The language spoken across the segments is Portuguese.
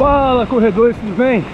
Fala corredores, tudo bem?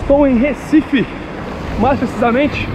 Estou em Recife, mais precisamente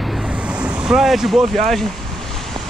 Praia de Boa Viagem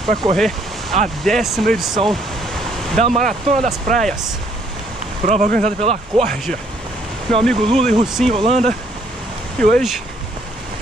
para correr a décima edição da Maratona das Praias. Prova organizada pela Corja meu amigo Lula e Russinho Holanda. E hoje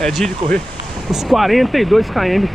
é dia de correr os 42 km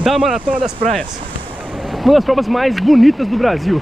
da Maratona das Praias. Uma das provas mais bonitas do Brasil.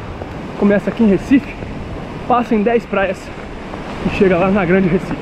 Começa aqui em Recife passa em 10 praias chega lá na Grande Recife.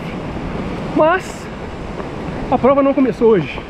Mas a prova não começou hoje.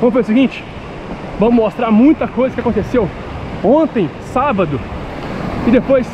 Vamos fazer o seguinte? Vamos mostrar muita coisa que aconteceu ontem, sábado e depois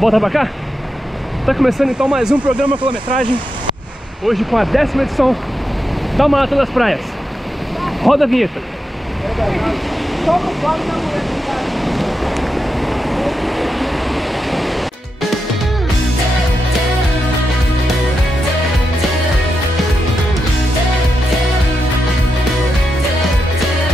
volta pra cá? Tá começando então mais um programa quilometragem Hoje com a décima edição da Maratona das Praias. Roda a vinheta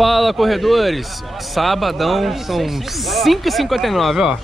Fala corredores, sabadão, são 5h59, ó.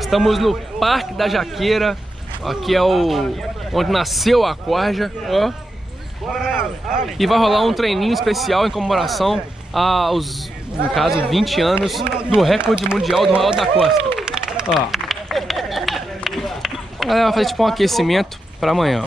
Estamos no Parque da Jaqueira. Aqui é o onde nasceu a corja ó. E vai rolar um treininho especial em comemoração aos, no caso, 20 anos do recorde mundial do Ronaldo da Costa. Ó. A galera vai fazer tipo um aquecimento para amanhã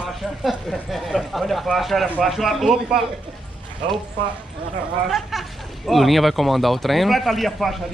Olha a faixa, olha a faixa, opa Opa, o Linha vai comandar o treino.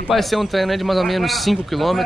Vai ser um treino de mais ou menos 5 km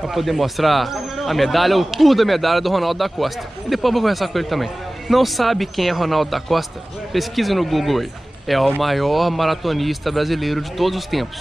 para poder mostrar a medalha, o tour da medalha do Ronaldo da Costa. E depois vou conversar com ele também. Não sabe quem é Ronaldo da Costa? Pesquise no Google aí. É o maior maratonista brasileiro de todos os tempos.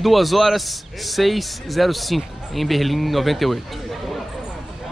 2 horas 6:05 em Berlim 98.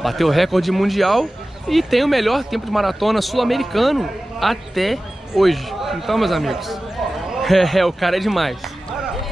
Bateu o recorde mundial e tem o melhor tempo de maratona sul-americano até hoje. Então, meus amigos, é, o cara é demais.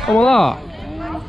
Vamos lá, ó.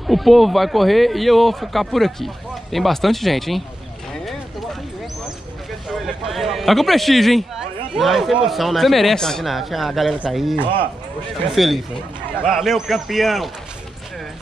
O povo vai correr e eu vou ficar por aqui. Tem bastante gente, hein? Tá com prestígio, hein? Não, é emoção, né? Você merece. Né? A galera tá aí. Fico feliz. Né? Valeu, campeão.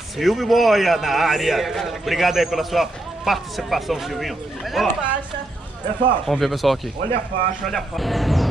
Silvio Boia na área. Obrigado aí pela sua participação, Silvinho. Ó, pessoal. Vamos ver o pessoal aqui. Olha a faixa, olha a faixa.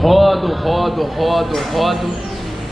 Rodo, rodo, rodo, rodo.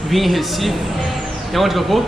Vim em Recife. E onde que eu vou?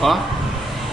Ó,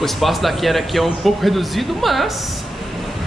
o espaço da queda aqui é um pouco reduzido, mas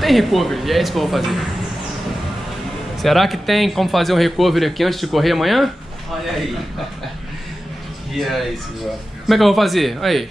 tem recovery e é isso que eu vou fazer. Será que tem como fazer um recovery aqui antes de correr amanhã? Olha aí. e aí, Silvio? Como é que eu vou fazer? Aí.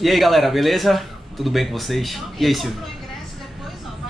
E aí, galera, beleza? Tudo bem com vocês? E aí, Silvio?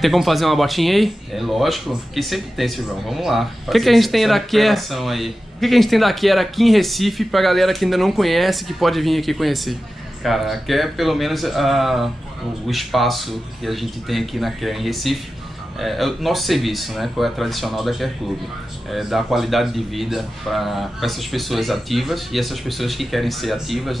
Tem como fazer uma botinha aí? É lógico, que sempre tem, Silvão. Vamos lá. O que, que a gente tem daqui? Aí. O que, que a gente tem daqui era aqui em Recife pra galera que ainda não conhece, que pode vir aqui conhecer? Cara, aqui é pelo menos uh, o, o, espaço que a gente tem aqui na Care em Recife. É, é, o nosso serviço, né, que é tradicional da Care Club, é dar qualidade de vida para essas pessoas ativas e essas pessoas que querem ser ativas,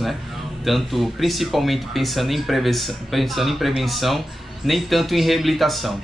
né, tanto principalmente pensando em prevenção, pensando em prevenção nem tanto em reabilitação.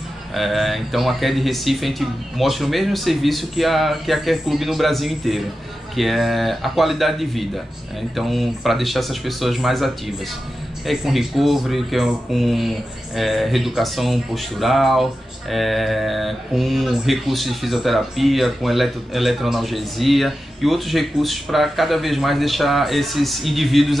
É, então a Care de Recife a gente mostra o mesmo serviço que a, que a Care Club no Brasil inteiro, que é a qualidade de vida. É, então, para deixar essas pessoas mais ativas. É com recovery, que é com é, reeducação postural, é, com recursos de fisioterapia, com eletro, eletroanalgesia e outros recursos para cada vez mais deixar esses indivíduos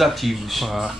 ativos. Ah.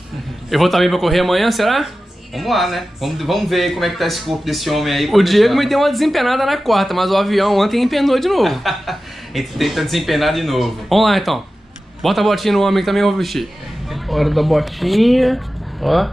Eu vou também para correr amanhã, será? Vamos lá, né? Vamos, vamos ver como é que tá esse corpo desse homem aí. O Diego me deu uma desempenada na quarta, mas o avião ontem empenou de novo. A gente tenta desempenar de novo. Vamos lá então. Bota a botinha no homem que também eu vou vestir. Hora da botinha. Ó.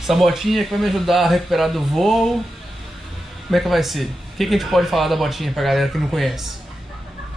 Essa botinha que vai me ajudar a recuperar do voo. Como é que vai ser? O que, que a gente pode falar da botinha pra galera que não conhece?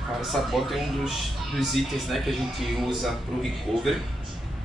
Cara, essa bota é um dos dos itens né, que a gente usa para o recovery.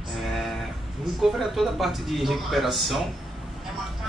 É, o recovery é toda a parte de recuperação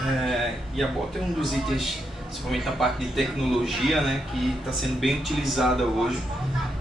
é, e a bota é um dos itens, principalmente na parte de tecnologia, né, que está sendo bem utilizada hoje.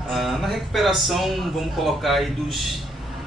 Ah, na recuperação, vamos colocar aí dos,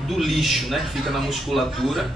do lixo né, que fica na musculatura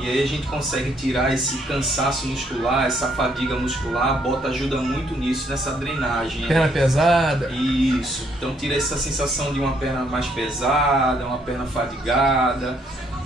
E aí a gente consegue tirar esse cansaço muscular, essa fadiga muscular, a bota ajuda muito nisso, nessa drenagem. Perna pesada. Isso. Então tira essa sensação de uma perna mais pesada, uma perna fadigada.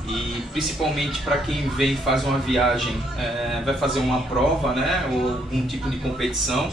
E principalmente para quem vem e faz uma viagem, é, vai fazer uma prova, né? Ou algum tipo de competição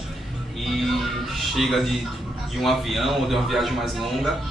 e chega de, de um avião ou de uma viagem mais longa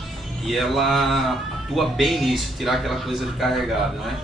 e ela atua bem nisso, tirar aquela coisa de carregada, né?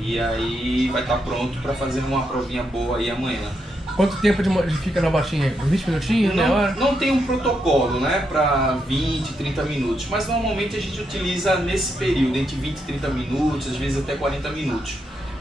E aí vai estar pronto para fazer uma provinha boa aí amanhã. Quanto tempo de, fica na baixinha? 20 minutinhos, hora? Não, não tem um protocolo, né, para 20, 30 minutos, mas normalmente a gente utiliza nesse período, entre 20 e 30 minutos, às vezes até 40 minutos.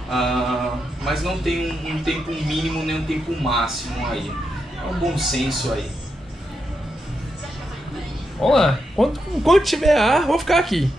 Ah, mas não tem um, um tempo mínimo nem um tempo máximo aí. É um bom senso aí. Vamos lá. Quando, quando tiver ar, vou ficar aqui.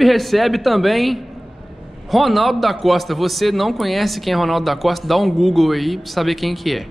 Recife recebe também Ronaldo da Costa. Você não conhece quem é Ronaldo da Costa? Dá um Google aí pra saber quem que é.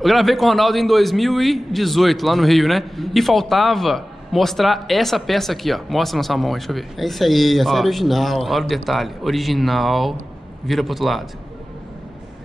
Eu gravei com o Ronaldo em 2018, lá no Rio, né? E faltava mostrar essa peça aqui, ó. Mostra na sua mão, deixa eu ver. É isso aí, essa Ó, é original. Olha o detalhe. Original. Vira pro outro lado.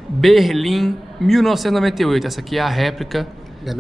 Berlim, 1998. Essa aqui é a réplica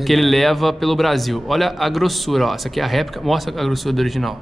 que ele leva pelo Brasil. Olha a grossura, ó. Essa aqui é a réplica. Mostra a grossura do original.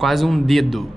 É quase um dedo.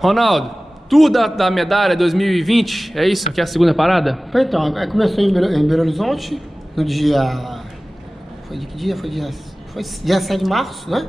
Ronaldo, tu da, da medalha 2020, é isso? Aqui é a segunda parada? Então, aí começou em Belo, em Belo Horizonte, no dia. Foi de que dia? Foi dia. Foi dia 7 de março, né?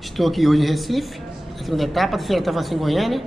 Estou aqui hoje em Recife, a segunda etapa, a terceira etapa ser em Goiânia.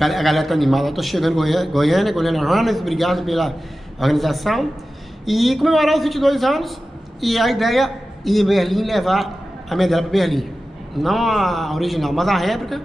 A gal- a galera tá animada, tô chegando em Goiânia, Goiânia, Goiânia Runners, obrigado pela organização. E comemorar os 22 anos e a ideia é ir em Berlim levar a medalha para Berlim. Não a original, mas a réplica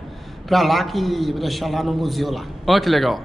para lá que eu vou deixar lá no museu lá. Olha que legal.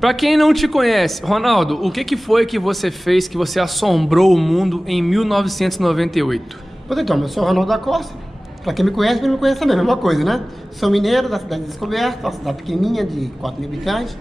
Pra quem não te conhece, Ronaldo, o que, que foi que você fez que você assombrou o mundo em 1998? Pois então, eu sou o Ronaldo da Costa. Pra quem me conhece, quem me conhece também, a mesma coisa, né? Sou mineiro da cidade de Descoberta, uma cidade pequenininha de 4 mil habitantes.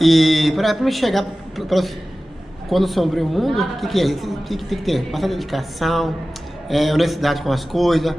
E para me chegar, pra, pra- quando sombrei o mundo, o que, que é? O que, que tem que ter? Bastante dedicação, é, honestidade com as coisas,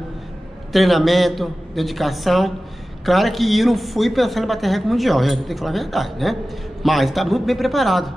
treinamento, dedicação. Claro que eu não fui pensando em bater recorde mundial, gente, tem que falar a verdade, né? Mas está muito bem preparado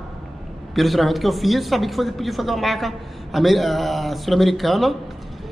pelo treinamento que eu fiz, sabia que você podia fazer uma marca ah, sul-americana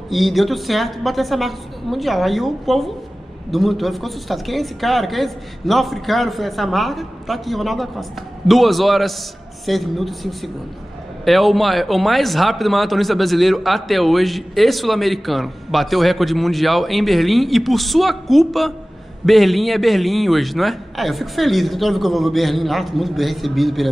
e deu tudo certo bater essa marca mundial. Aí o povo do mundo todo ficou assustado. Quem é esse cara? Quem é esse? Não africano fez essa marca? Tá aqui, Ronaldo da Costa. Duas horas 6 minutos e 5 segundos. É o, ma- o mais rápido maratonista brasileiro até hoje e sul-americano. Bateu o recorde mundial em Berlim e por sua culpa, Berlim é Berlim hoje, não é? É, eu fico feliz. Toda vez que eu vou Berlim lá, muito bem recebido pela,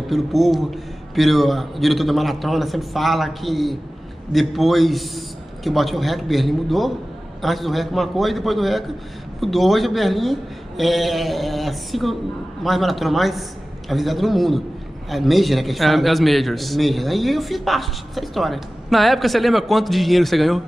pelo povo, pelo diretor da maratona, sempre fala que depois que eu bati o recorde, Berlim mudou. Antes do recorde uma coisa, depois do recorde mudou. Hoje Berlim é a cinco mais maratona mais avisada no mundo. É Major, né, que a gente É, fala. as majors. As Major. né? E eu fiz parte dessa história. Na época, você lembra quanto de dinheiro você ganhou?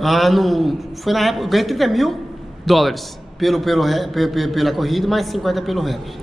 Ah, não, foi na época, eu ganhei 30 mil Dólares. pelo, pelo, re- pe- pe- pela corrida, mais 50 pelo recorde.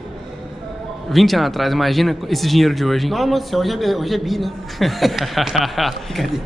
20 anos atrás, imagina esse dinheiro de hoje, hein? Não, mas hoje é, hoje é bi, né? Cadê?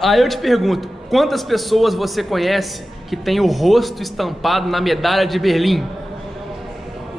Aí eu te pergunto, quantas pessoas você conhece que tem o rosto estampado na medalha de Berlim?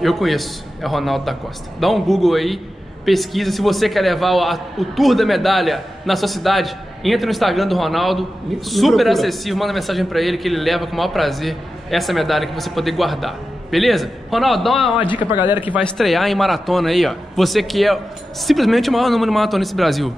Eu conheço, é Ronaldo da Costa. Dá um Google aí, pesquisa. Se você quer levar o, o tour da medalha na sua cidade, entra no Instagram do Ronaldo, Me- me super procura. acessível, manda mensagem pra ele que ele leva com o maior prazer essa medalha que você poder guardar. Beleza? Ronaldo, dá uma, uma dica pra galera que vai estrear em maratona aí, ó. Você que é simplesmente o maior número de maratonistas do Brasil.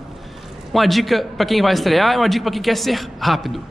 Uma dica pra quem vai estrear e uma dica pra quem quer ser rápido.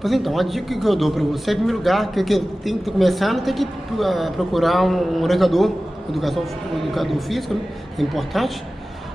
Pois então, a dica que eu dou para você, em primeiro lugar, que, que tem que começando, tem que ah, procurar um orientador, educação, educador físico, né, é importante,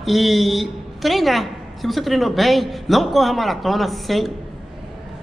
e treinar. Se você treinou bem, não corra maratona sem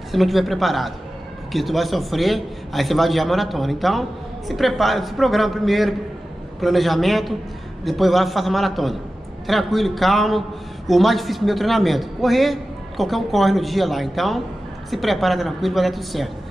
se não estiver preparado, porque tu vai sofrer, aí você vai adiar a maratona. Então, se prepara, se programa primeiro, planejamento, depois vai e faça a maratona. Tranquilo, calmo. O mais difícil é o meu treinamento. Correr, qualquer um corre no dia lá. Então, se prepara tranquilo, vai dar tudo certo.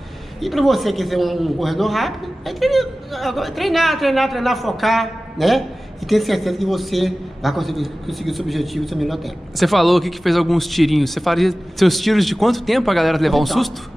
E para você que ser um corredor rápido, é treinar, treinar, treinar, treinar, focar, né? E ter certeza que você vai conseguir, conseguir o seu objetivo, o seu melhor tempo. Você falou aqui que fez alguns tirinhos. Você faria seus tiros de quanto tempo a galera levar um Então, susto?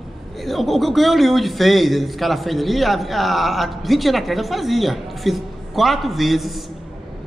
O, que o Hollywood fez, os caras fez ali, há 20 anos atrás eu fazia. Eu fiz quatro vezes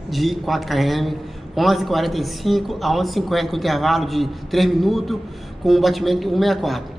de 4 km, 11h45 a 11h50 com intervalo de 3 minutos, com um batimento de 1,64.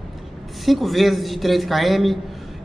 Cinco vezes de 3 km,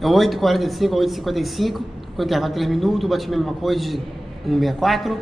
é 8h45 a 8h55, com intervalo de 3 minutos, batimento uma coisa de 1,64.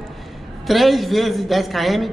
Três vezes de 10 km,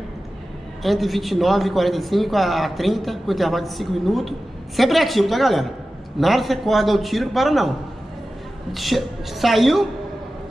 entre 29 e 45 a 30, com intervalo de 5 minutos. Sempre ativo, tá, galera? Nada você corre, dá o tiro, para não. Che- Saiu,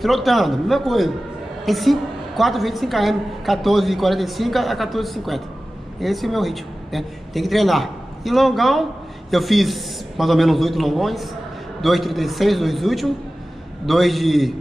trotando, mesma coisa. Em 5, 4 vezes 5 km, 14 e 45 a 14 e 50. Esse é o meu ritmo, né? Tem que treinar. E longão, eu fiz mais ou menos 8 longões, 2,36, dois últimos, 2 de,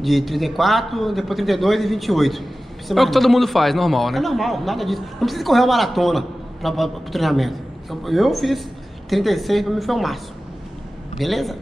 de 34, depois 32 e 28. Precisa É o que todo mundo faz, normal, é né? normal, nada disso. Não precisa correr uma maratona para o treinamento. Eu, eu fiz 36, para mim foi o máximo. Beleza?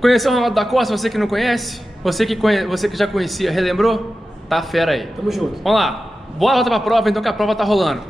Conheceu o Ronaldo da Costa? Você que não conhece? Você que, conhe... você que já conhecia, relembrou? Tá fera aí. Tamo junto. Vamos lá. Bora voltar pra prova, então que a prova tá rolando.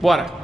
Bora.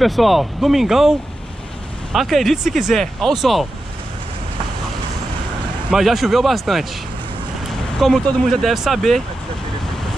Pessoal, domingão. Acredite se quiser, ao sol. Mas já choveu bastante. Como todo mundo já deve saber,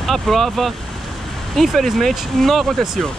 a prova, infelizmente, não aconteceu.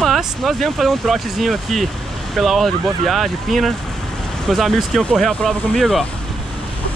Mas nós viemos fazer um trotezinho aqui pela Orla de Boa Viagem, Pina. Os amigos que iam correr a prova comigo, ó.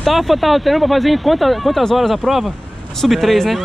Tava, tava treinando pra fazer em quanta- quantas horas a prova? Sub 3, né?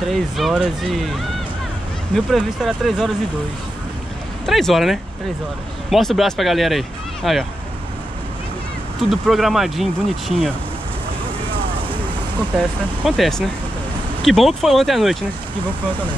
3 horas e. Meu previsto era 3 horas e 2. 3 horas, né? 3 horas. Mostra o braço pra galera aí. Aí, ó. Tudo programadinho, bonitinho. ó. Acontece, né? Acontece, né? Que bom que foi ontem à noite, né? Que bom que foi ontem, né?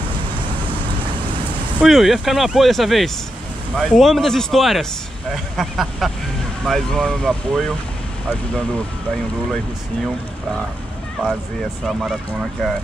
O Will, ia ficar no apoio dessa vez. Mais O homem ano das histórias. Mais um ano no apoio, ajudando Dainho Lula e Rucinho para fazer essa maratona que é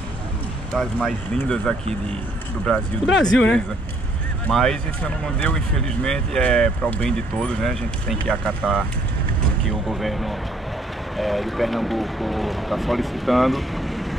das mais lindas aqui de, do Brasil. Do Brasil, né? Mas esse ano não deu, infelizmente, é para o bem de todos, né? A gente tem que acatar o que o governo é, de Pernambuco está solicitando.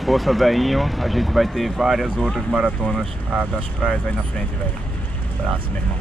Força, veinho, a gente vai ter várias outras maratonas ah, das praias aí na frente, velho. Abraço, meu irmão.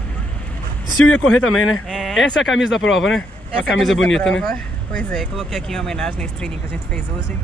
Sil ia correr também, né? É. Essa é a camisa da prova, né? Essa a camisa bonita, da né? Pois é, coloquei aqui em homenagem nesse treininho que a gente fez hoje.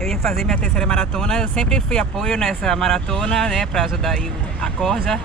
Eu ia fazer minha terceira maratona, eu sempre fui apoio nessa maratona, né, para ajudar aí a corja.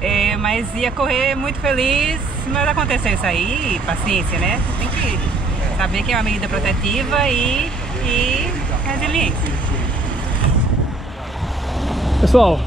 É, mas ia correr muito feliz, mas aconteceu isso aí, paciência, né? Tem que saber que é uma medida protetiva e, e resiliência. Pessoal,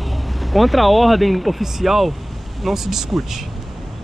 contra a ordem oficial não se discute.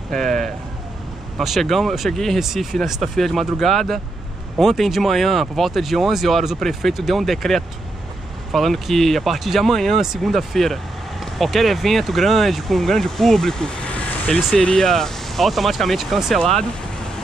É, nós chegamos, eu cheguei em Recife na sexta-feira de madrugada. Ontem de manhã, por volta de 11 horas, o prefeito deu um decreto falando que a partir de amanhã, segunda-feira, qualquer evento grande, com um grande público, ele seria automaticamente cancelado,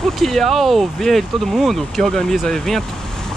o que ao ver de todo mundo que organiza evento,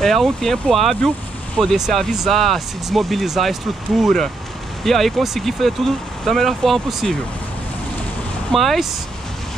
é um tempo hábil poder se avisar, se desmobilizar a estrutura e aí conseguir fazer tudo da melhor forma possível. Mas,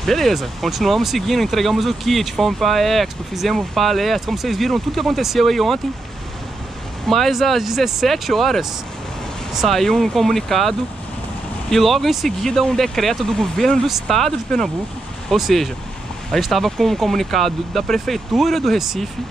beleza, continuamos seguindo, entregamos o kit, fomos para a Expo, fizemos palestra, como vocês viram tudo que aconteceu aí ontem. Mas às 17 horas saiu um comunicado e logo em seguida um decreto do governo do estado de Pernambuco, ou seja, a gente estava com um comunicado da prefeitura do Recife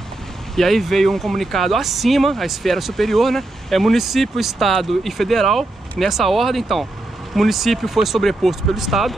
e aí veio um comunicado acima, a esfera superior, né? É município, estado e federal, nessa ordem, então. Município foi sobreposto pelo estado,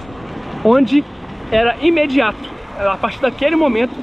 onde era imediato. A partir daquele momento,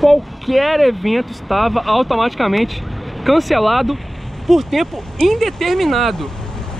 qualquer evento estava automaticamente cancelado por tempo indeterminado.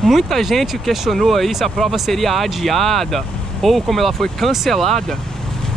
Muita gente questionou aí se a prova seria adiada ou como ela foi cancelada.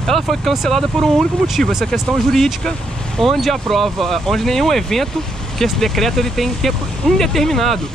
Ela foi cancelada por um único motivo, essa questão jurídica, onde a prova, onde nenhum evento, que esse decreto ele tem tempo indeterminado.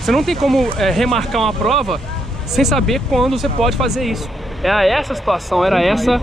Você não tem como é, remarcar uma prova sem saber quando você pode fazer isso. Era essa situação, era essa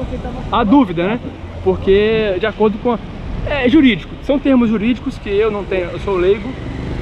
a dúvida, né? Porque de acordo com... A, é jurídico, são termos jurídicos que eu não tenho, eu sou leigo,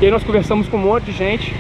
e aí nós conversamos com um monte de gente,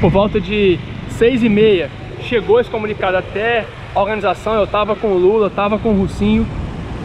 por volta de seis e meia, chegou esse comunicado até a organização, eu estava com o Lula, estava com o Russinho,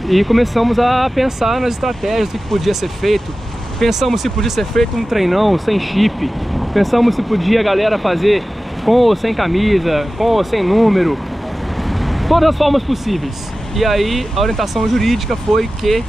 e começamos a pensar nas estratégias, que podia ser feito. Pensamos se podia ser feito um treinão sem chip, pensamos se podia a galera fazer com ou sem camisa, com ou sem número, todas as formas possíveis. E aí a orientação jurídica foi que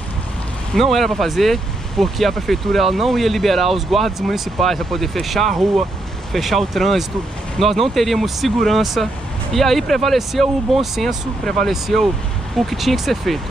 não era para fazer, porque a prefeitura ela não ia liberar os guardas municipais para poder fechar a rua, fechar o trânsito, nós não teríamos segurança. E aí prevaleceu o bom senso, prevaleceu o que tinha que ser feito.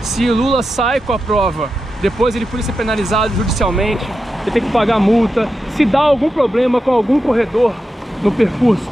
Se Lula sai com a prova, depois ele podia ser penalizado judicialmente, ele tem que pagar multa. Se dá algum problema com algum corredor no percurso,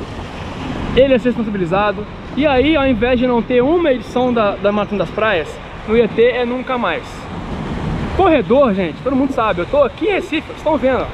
ele é responsabilizado. E aí, ao invés de não ter uma edição da, da Maratona das Praias, não ia ter é nunca mais. Corredor, gente, todo mundo sabe, eu tô aqui em Recife, vocês estão vendo.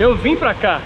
Eu vim pra cá.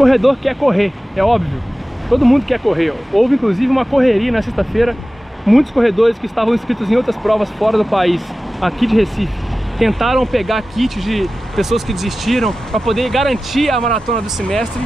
Corredor quer correr, é óbvio. Todo mundo quer correr. Houve inclusive uma correria na sexta-feira. Muitos corredores que estavam inscritos em outras provas fora do país, aqui de Recife, tentaram pegar kits de pessoas que desistiram para poder garantir a maratona do semestre,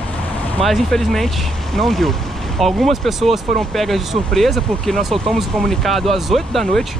mas infelizmente não deu. Algumas pessoas foram pegas de surpresa porque nós soltamos o comunicado às 8 da noite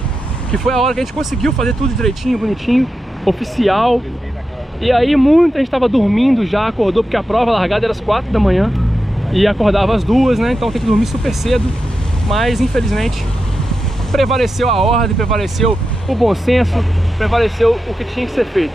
que foi a hora que a gente conseguiu fazer tudo direitinho, bonitinho, oficial. E aí muita gente estava dormindo já, acordou porque a prova largada era às 4 da manhã e acordava às duas, né? Então tem que dormir super cedo, mas infelizmente prevaleceu a ordem, prevaleceu o bom senso, prevaleceu o que tinha que ser feito.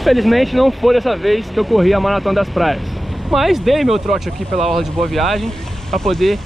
Infelizmente não foi dessa vez que eu corri a Maratona das Praias, mas dei meu trote aqui pela Orla de Boa Viagem para poder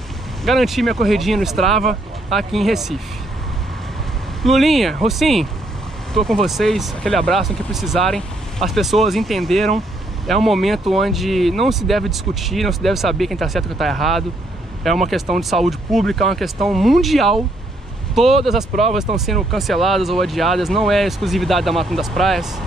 garantir minha corridinha no Strava aqui em Recife. Lulinha, Rocinho, tô com vocês, aquele abraço que precisarem. As pessoas entenderam, é um momento onde não se deve discutir, não se deve saber quem está certo e quem está errado. É uma questão de saúde pública, é uma questão mundial. Todas as provas estão sendo canceladas ou adiadas, não é exclusividade da Matunda das Praias.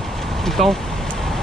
Então,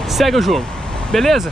segue o jogo, beleza?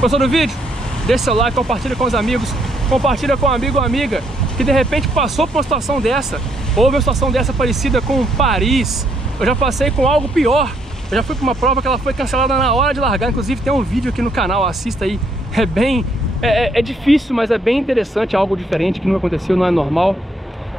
Gostou do vídeo? Deixa seu like, compartilha com os amigos, compartilha com um amigo ou amiga que de repente passou por uma situação dessa Houve uma situação dessa parecida com Paris. Eu já passei com algo pior. Eu já fui para uma prova que ela foi cancelada na hora de largar. Inclusive tem um vídeo aqui no canal, assista aí. É bem... É, é, é difícil, mas é bem interessante, algo diferente que não aconteceu, não é normal.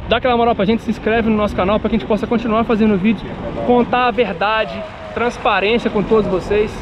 Dá aquela moral pra gente, se inscreve no nosso canal para que a gente possa continuar fazendo vídeo, contar a verdade, transparência com todos vocês.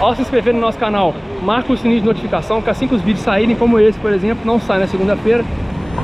Ao se inscrever no nosso canal, marca o sininho de notificação, que assim que os vídeos saírem, como esse, por exemplo, não sai na segunda-feira,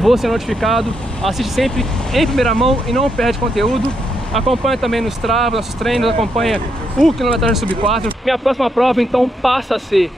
vou ser notificado, assiste sempre em primeira mão e não perde conteúdo. Acompanha também nos Strava, nossos treinos, acompanha o quilometragem sub 4. Minha próxima prova então passa a ser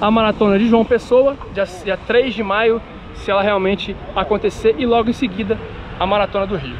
a maratona de João Pessoa, dia, dia 3 de maio, se ela realmente acontecer, e logo em seguida a maratona do Rio.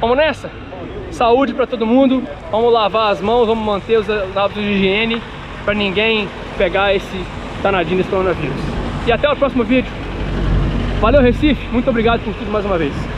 Vamos nessa? Saúde para todo mundo, vamos lavar as mãos, vamos manter os hábitos de higiene para ninguém pegar esse danadinho desse coronavírus. e até o próximo vídeo. Valeu Recife, muito obrigado por tudo mais uma vez.